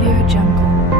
Audio Jungle.